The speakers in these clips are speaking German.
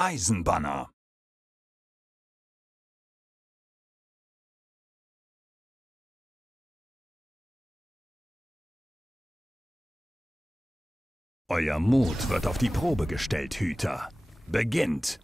Eisenbanner. Euer Mut wird auf die Probe gestellt, Hüter. Beginnt!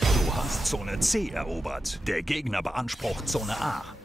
Du hast Zone C erobert. Der Gegner beansprucht Zone A.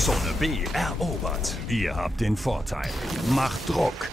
Zone B erobert. Ihr habt den Vorteil. Macht Druck.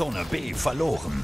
Zone B verloren.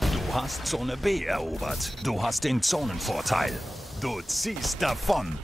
Du hast Zone B erobert. Du hast den Zonenvorteil. Du ziehst davon.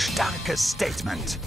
Starkes Statement.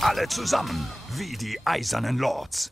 Alle zusammen, wie die Eisernen Lords.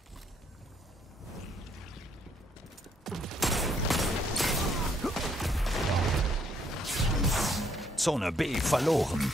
Zone B verloren.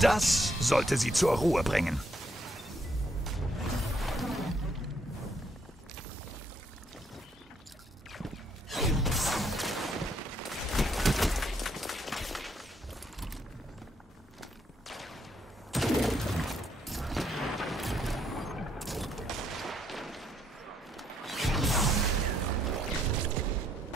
Das sollte sie zur Ruhe bringen.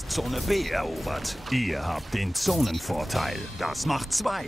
Hast Zone B erobert. Ihr habt den Zonenvorteil. Das macht zwei.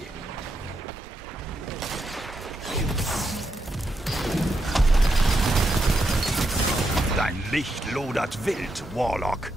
Dein Licht lodert wild, Warlock.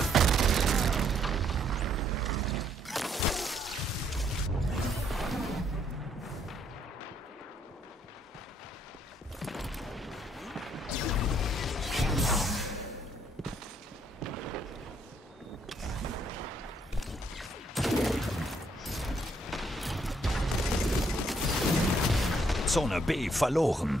Zone B verloren.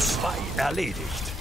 Zwei erledigt.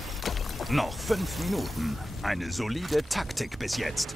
Noch fünf Minuten. Eine solide Taktik bis jetzt.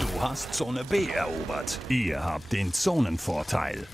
Du hast Zone B erobert. Ihr habt den Zonenvorteil.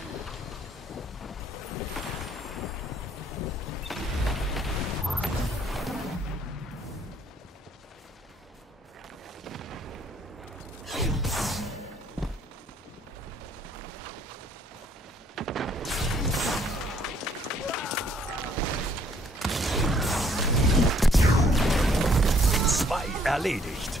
Erledigt.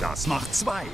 Das macht zwei.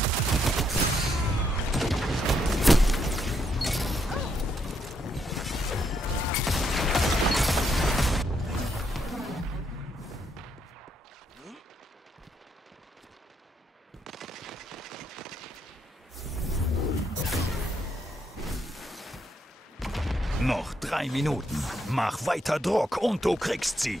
Noch drei Minuten. Mach weiter Druck und du kriegst sie.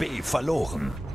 B verloren.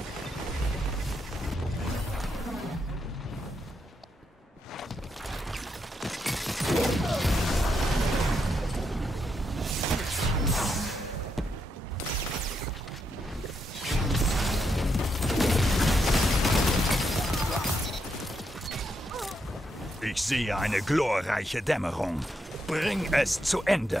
Ich sehe eine glorreiche Dämmerung. Bring es zu Ende.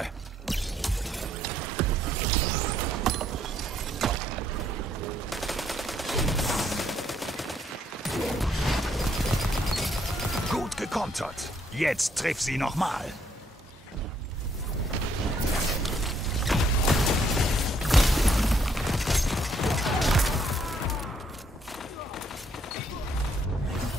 Gut gekontert. Jetzt triff sie nochmal.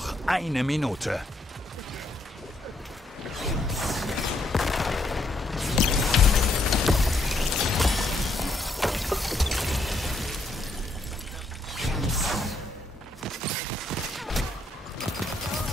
Noch eine Minute.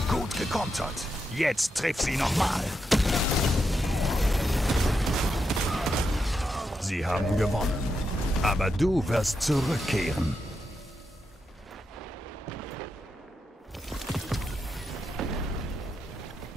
Gut gekontert. Jetzt triff sie nochmal. Sie haben gewonnen. Aber du wirst zurückkehren.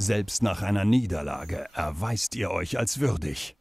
Selbst nach einer Niederlage erweist ihr euch als würdig.